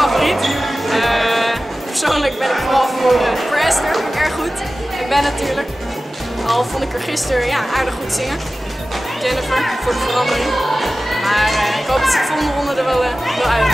favoriet. Eh, persoonlijk ben ik vooral voor eh, de press, erg goed. Ik ben natuurlijk, al vond ik er gisteren ja, aardig goed zingen. Jennifer, voor de verandering. Maar eh, ik hoop dat ze de volgende ronde er wel, wel uit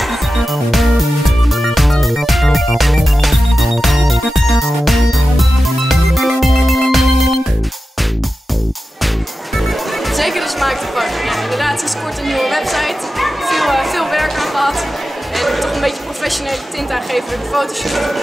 Zeker de smaak te pakken. Ja, inderdaad, ze scoort een nieuwe website. Veel, veel werk aan gehad. Toch een beetje professionele tint aangeven door de fotoshoot.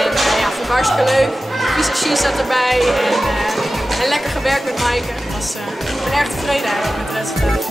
En ja, vond ik hartstikke leuk. Visagie zat erbij. En, en lekker gewerkt met Maaike. Was, ik ben erg tevreden eigenlijk met het resultaat.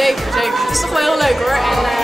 Zeker, zeker. Het is toch wel heel leuk hoor. En uh,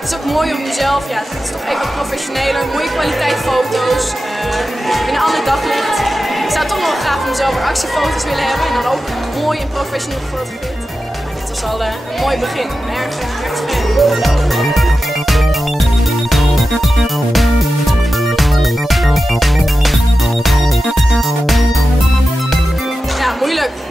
het is ook mooi om jezelf, ja, het is toch even professioneler, mooie kwaliteit foto's, uh, binnen alle daglicht. Ik zou toch nog graag van mezelf actiefoto's willen hebben en dan ook mooi en professioneel gefotografeerd. Was al uh, een mooi begin. Ben erg.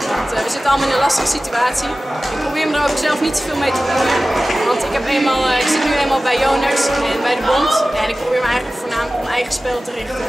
Want, uh, we zitten allemaal in een lastige situatie. Ik probeer me er ook zelf niet zoveel mee te doen. Want ik, heb eenmaal, uh, ik zit nu eenmaal bij Jonas en bij de Bond. En ik probeer me eigenlijk voornamelijk op mijn eigen spel te richten.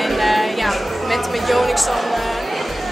En ja, met, met Jonix dan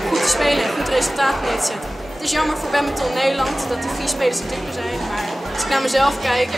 goed te spelen en goed resultaat neer te zetten. Is jammer voor badminton Nederland dat die vier spelers dupe zijn. Maar als ik naar mezelf kijk,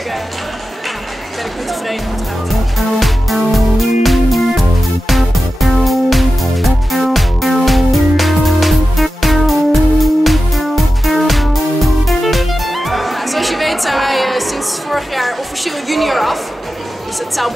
ben ik niet tevreden met het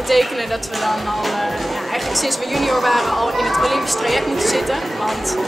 betekenen dat we dan al, uh, ja, eigenlijk sinds we junior waren, al in het Olympisch traject moeten zitten. Want uh,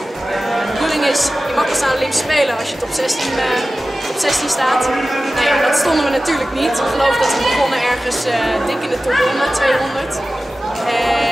de bedoeling is, je mag pas aan Olympisch spelen als je top 16, top 16 staat. Nou ja, dat stonden we natuurlijk niet. Ik geloof dat we begonnen ergens dik in de top 100, 200.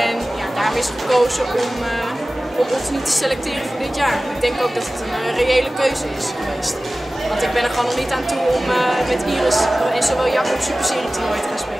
En ja, daarom is gekozen om, om ons niet te selecteren voor dit jaar. Ik denk ook dat het een reële keuze is geweest. Want ik ben er gewoon nog niet aan toe om uh, met Iris en zowel Jacob Super Serie toernooi te gaan spelen.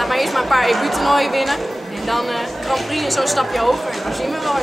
Laat maar eerst maar een paar EBU toernooien winnen. En dan uh, Grand Prix en zo een stapje hoger. En dan zien we wel.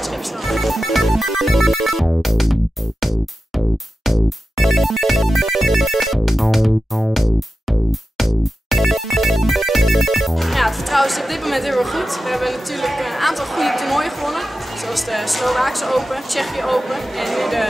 Ja, het vertrouwen is op dit moment heel goed. We hebben natuurlijk een aantal goede toernooien gewonnen. Zoals de Slovaakse Open, Tsjechië Open en nu de,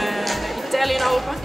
Italian Open.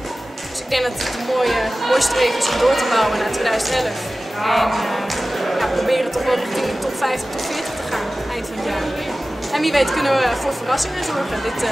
Dus ik denk dat het een mooie, streven is om door te bouwen naar 2011. En uh, ja, proberen toch wel richting de top 50, top 40 te gaan eind van het jaar. En wie weet kunnen we voor verrassingen zorgen. Dit uh,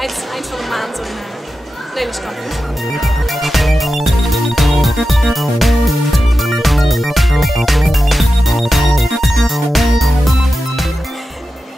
eind, eind van de maand een uh, Nederlands.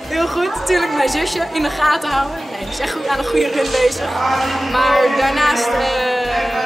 Heel goed, natuurlijk mijn zusje in de gaten houden. Nee, die is echt goed aan een goede run bezig. Maar daarnaast vind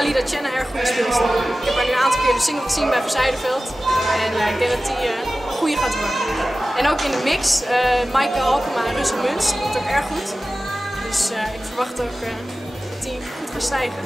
Chen een erg goede speelster. Ik heb haar nu een aantal keer de single gezien bij Verzijdenveld. En uh, ik denk dat die uh, een goede gaat worden. En ook in de mix, uh, Maaike Halkema en Russell Muns, doet ook erg goed. Dus ik verwacht ook dat die goed gaat stijgen.